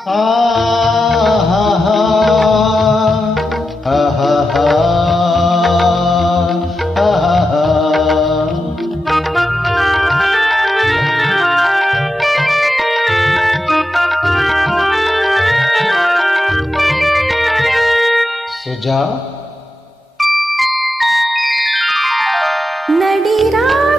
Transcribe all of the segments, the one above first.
सुजा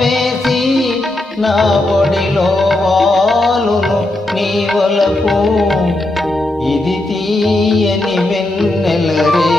వేసి నా ఒడిలో వాలును నీ వలకు ఇది తీయని వెన్నెలరే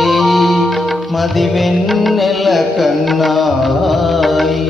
మది వెన్నెల కన్నాయి.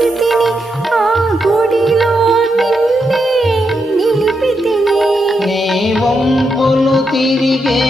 నిలిచితిని ఆ తిరిగే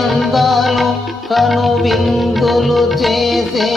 అందాలు కనువిందులు చేసే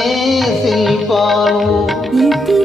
శిల్పాలు. ఇది